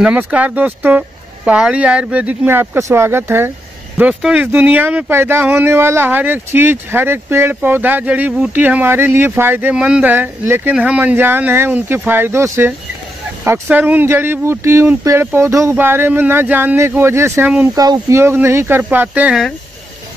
नमस्कार दोस्तों, पहाड़ी आयुर्वेदिक में आपका स्वागत है। दोस्तों, इस दुनिया में पैदा होने वाला हर एक चीज़, हर एक पेड़, पौधा, जड़ी बूटी हमारे लिए फ़ायदेमंद है, लेकिन हम अनजान हैं उनके फायदों से। अक्सर उन जड़ी बूटी, उन पेड़ पौधों के बारे में न जानने की वजह से हम उनका उपयोग नहीं कर पाते हैं।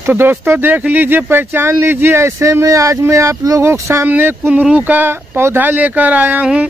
तो दोस्तों, देख लीजिए, पहचान लीजिए, ऐसे में आज मैं आप लोगों के सामने कुनरू का पौधा लेकर आया हूँ।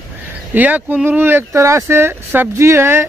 यह कुनरू एक तरह से सब्ज़ी है।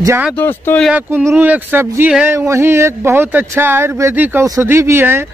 जहाँ दोस्तों यह कुनरू एक सब्ज़ी है, वहीं एक बहुत अच्छा आयुर्वेदिक औषधि भी है,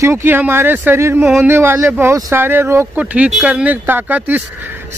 क्योंकि हमारे शरीर में होने वाले बहुत सारे रोग को ठीक करने की ताकत इस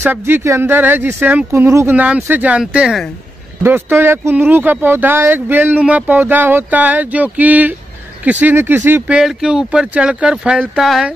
सब्ज़ी के अंदर है, जिसे हम कुनरू के नाम से जानते हैं। दोस्तों, यह कुनरू का पौधा एक बेलनुमा पौधा होता है, जो कि किसी न किसी पेड़ के ऊपर चढ़कर फैलता है।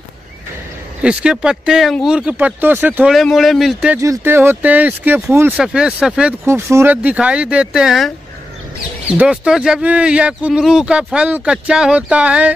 इसके पत्ते अंगूर के पत्तों से थोड़े मोड़े मिलते जुलते होते हैं। इसके फूल सफ़ेद सफ़ेद खूबसूरत दिखाई देते हैं। दोस्तों, जब यह कुंदरू का फल कच्चा होता है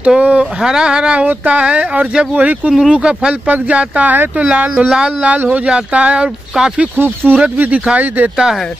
तो हरा हरा होता है और जब वही कुंदरू का फल पक जाता है तो लाल तो लाल लाल हो जाता है और काफ़ी खूबसूरत भी दिखाई देता है।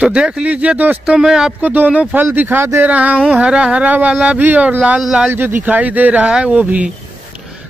तो देख लीजिए दोस्तों, मैं आपको दोनों फल दिखा दे रहा हूँ। हरा हरा वाला भी और लाल लाल जो दिखाई दे रहा है, वो भी।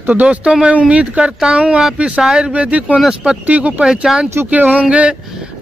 तो दोस्तों, मैं उम्मीद करता हूँ आप इस आयुर्वेदिक वनस्पति को पहचान चुके होंगे।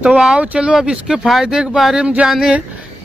तो आओ चलो, अब इसके फ़ायदे के बारे में जाने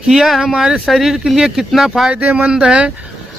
कि यह हमारे शरीर के लिए कितना फ़ायदेमंद है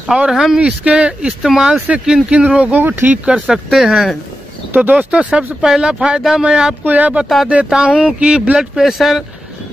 और हम इसके इस्तेमाल से किन किन रोगों को ठीक कर सकते हैं। तो दोस्तों, सबसे पहला फ़ायदा मैं आपको यह बता देता हूँ कि ब्लड प्रेशर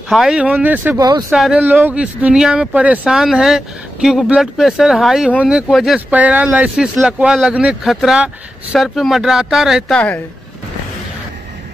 हाई होने से बहुत सारे लोग इस दुनिया में परेशान हैं क्योंकि ब्लड प्रेशर हाई होने की वजह से पैरालिसिस लकवा लगने खतरा सर पे मडराता रहता है।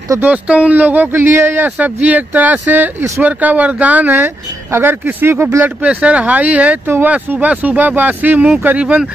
तो दोस्तों, उन लोगों के लिए यह सब्ज़ी एक तरह से ईश्वर का वरदान है। अगर किसी को ब्लड प्रेशर हाई है तो वह सुबह सुबह बासी मुँह करीबन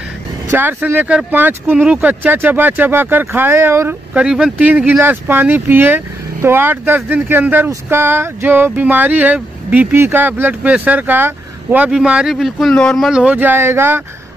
चार से लेकर पाँच कुनरू कच्चा चबा चबा कर खाए और करीबन तीन गिलास पानी पिए। तो आठ दस दिन के अंदर उसका जो बीमारी है बीपी का ब्लड प्रेशर का, वह बीमारी बिल्कुल नॉर्मल हो जाएगा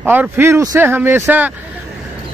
और फिर उसे हमेशा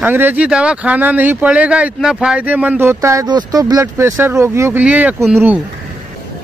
अंग्रेज़ी दवा खाना नहीं पड़ेगा, इतना फ़ायदेमंद होता है दोस्तों ब्लड प्रेशर रोगियों के लिए या कुंदरू।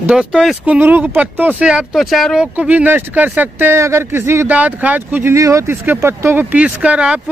दोस्तों इस कुंदरू के पत्तों से आप त्वचा रोग को भी नष्ट कर सकते हैं। अगर किसी को दांत खाज खुजली हो तो इसके पत्तों को पीस कर आप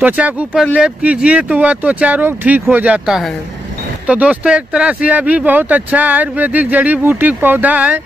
त्वचा के ऊपर लेप कीजिए तो वह त्वचा रोग ठीक हो जाता है। तो दोस्तों, एक तरह से यह भी बहुत अच्छा आयुर्वेदिक जड़ी बूटी पौधा है।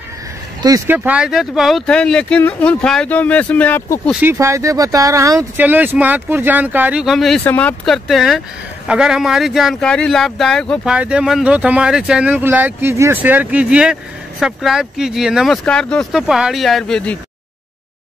तो इसके फ़ायदे तो बहुत हैं, लेकिन उन फायदों में से मैं आपको कुछ ही फ़ायदे बता रहा हूँ। तो चलो, इस महत्वपूर्ण जानकारी को हम यही समाप्त करते हैं। अगर हमारी जानकारी लाभदायक हो, फ़ायदेमंद हो तो हमारे चैनल को लाइक कीजिए, शेयर कीजिए, सब्सक्राइब कीजिए। नमस्कार दोस्तों, पहाड़ी आयुर्वेदिक।